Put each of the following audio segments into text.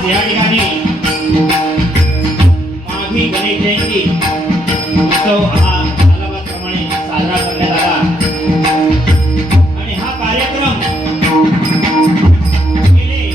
आज या ठिकाणी माघी गणेश जयंती उत्सव हा सालाबादप्रमाणे साजरा करण्यात आला. आणि हा कार्यक्रम गेले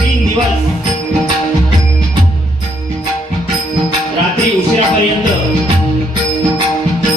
तीन दिवस रात्री उशिरापर्यंत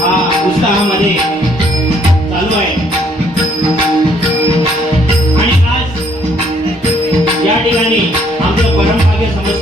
हा उत्साहामध्ये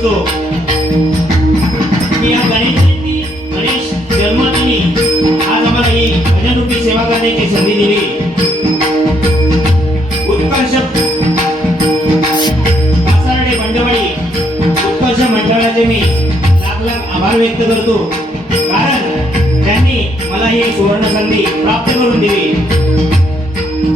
असतो. समजतो या गणेश गणेश जन्मदिनी आज आम्हाला ही भजनरूपी सेवा करण्याची संधी दिली. उत्कर्ष पासारडे मंडळी उत्कर्ष मंडळाचे मी लाख लाख आभार व्यक्त करतो.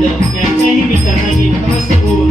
अनिल पंड यांच्याही मी चरणाची होऊन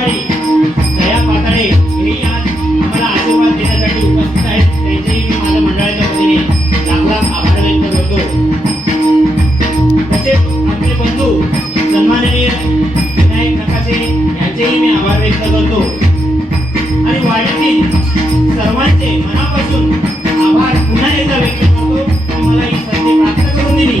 मनापासून आभार पुन्हा एकदा व्यक्त करतो की मला ही संधी प्राप्त करून दिली.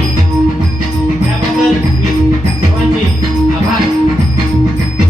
त्याबद्दल मी सर्वांचे आभार.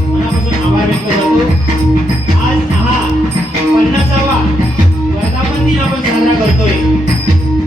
मनापासून आभार व्यक्त करतो. आज हा पन्नासावा वर्धापन दिन आपण साजरा करतोय.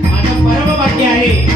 माझं परम आहे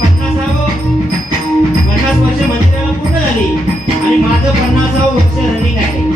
पन्नासावं पन्नास वर्ष मंदिराला पूर्ण झाली आणि माझं पन्नासावं वर्ष रनिंग आहे.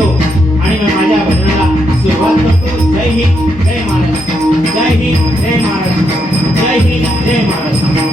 करतो. आणि मी माझ्या भजनाला सुरुवात करतो. जय हिंद जय महाराष्ट्र. जय हिंद जय महाराष्ट्र. जय हिंद जय महाराष्ट्र.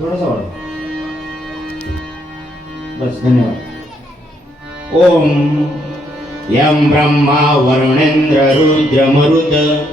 थोडासा वाढव. बस धन्यवाद. ओम यम ब्रह्मा वरुणेंद्र रुद्र मरुद.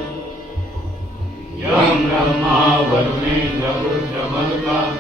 यं ब्रह्मा वरुणेन्द्र रुद्रमरुता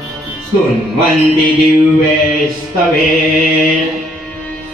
स्तुन्वन्ति दिव्यस्तवे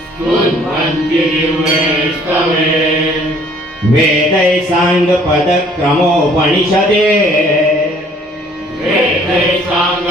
स्तुन्वन्ति दिव्यस्तवे वेदै साङ्गपदक्रमोपनिषदे.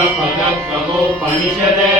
साङ्गपदक्रमोपनिषदे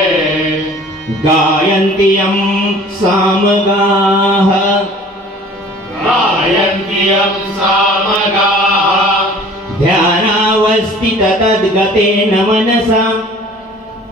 गायन्ति यं सामगाः। गायन्ति यं सामगाः। ध्यानावस्थित तद्गतेन मनसा।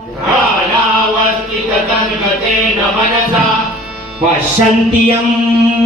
ध्यानावस्थिततन्मतेन मनसा। पश्यन्ति यं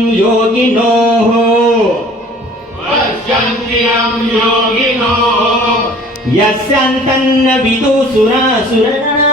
योगिनोः। पश्यन्ति यं योगिनो యస్యంతన్న విదు సురాసురగణా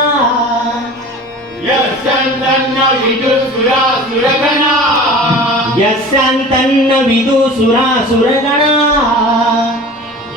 యస్యంతన్న విదు సురాసురగణా యస్యంతన్న విదు సురాసురగణా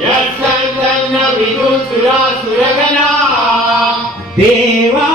యస్యంతన్న విదు సురాసురగణా దేవా